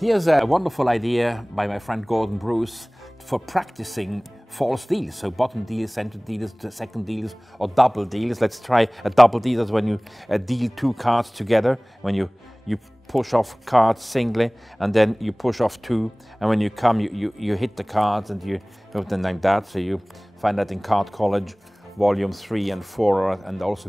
Here's a wonderful idea by my friend Gordon Bruce for practicing false deals. So bottom deals, center deals, second deals, or double deals. Let's try a double deal. That's when you uh, deal two cards together. When you you push off cards singly, and then you push off two, and when you come, you, you, you hit the cards, and you have them like that. So you find that in Card College, volume three and four, and also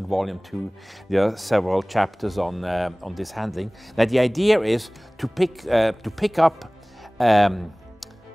volume two, there are several chapters on uh, on this handling. Now the idea is to pick uh, to pick up. Um,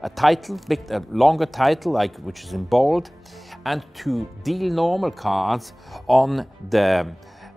a title, a longer title, like which is in bold, and to deal normal cards on the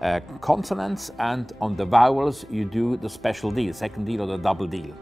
uh, consonants and on the vowels you do the special deal, second deal or the double deal.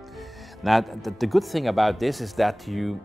Now the, the good thing about this is that you,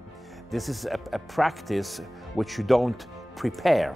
this is a, a practice which you don't prepare.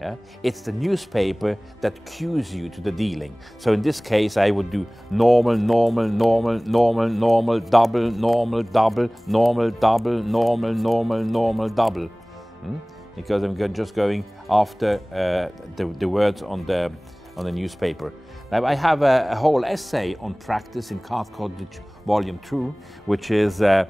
Yeah? It's the newspaper that cues you to the dealing. So in this case, I would do normal, normal, normal, normal, normal, double, normal, double, normal, double, normal, normal, normal, double. Hmm? Because I'm just going after uh, the, the words on the, on the newspaper. Now I have a, a, whole essay on practice in Card College Volume 2, which is uh,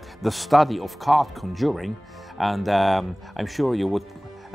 the study of card conjuring. And um, I'm sure you would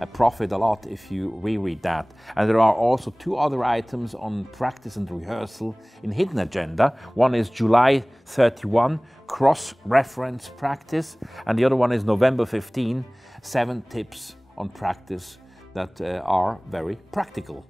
profit a lot if you reread that. And there are also two other items on practice and rehearsal in Hidden Agenda. One is July 31, cross-reference practice, and the other one is November 15, seven tips on practice that uh, are very practical.